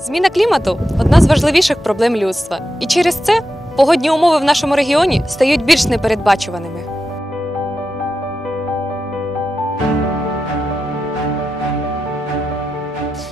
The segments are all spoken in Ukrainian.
Зміна клімату одна з важливіших проблем людства. І через це погодні умови в нашому регіоні стають більш непередбачуваними.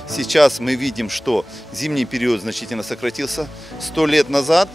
Сейчас мы видим, что зимний период значительно сократился. Сто лет назад,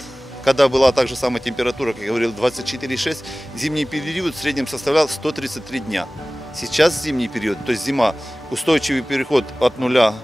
когда была та же самая температура, как я говорил, 24,6, зимний период в среднем составлял 133 дня. Сейчас зимний период, то есть зима, устойчивый переход от нуля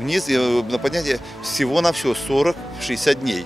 вниз э, на поднятие всего на все 40-60 дней.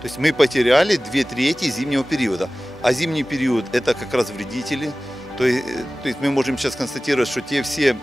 То есть мы потеряли две трети зимнего периода. А зимний период это как раз вредители. То есть, то есть мы можем сейчас констатировать, что те все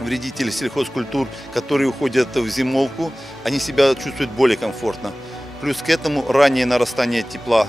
вредители сельхозкультур, которые уходят в зимовку, они себя чувствуют более комфортно. Плюс к этому раннее нарастание тепла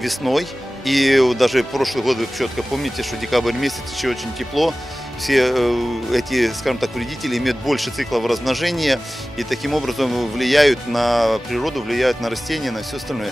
весной. И вот даже прошлый год вы четко помните, что декабрь месяц еще очень тепло. Все э, эти, скажем так, вредители имеют больше циклов размножения и таким образом влияют на природу, влияют на растения, на все остальное.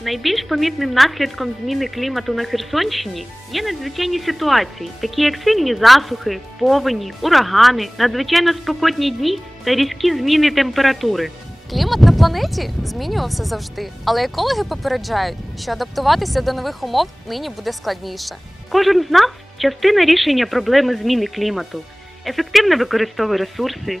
Найбільш помітним наслідком зміни клімату на Херсонщині є надзвичайні ситуації, такі як сильні засухи, повені, урагани, надзвичайно спекотні дні та різкі зміни температури. Клімат на планеті змінювався завжди, але екологи попереджають, що адаптуватися до нових умов нині буде складніше. Кожен з нас частина рішення проблеми зміни клімату. Ефективно використовуй ресурси,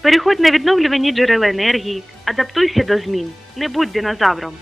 переходь на відновлювані джерела енергії, адаптуйся до змін, не будь динозавром.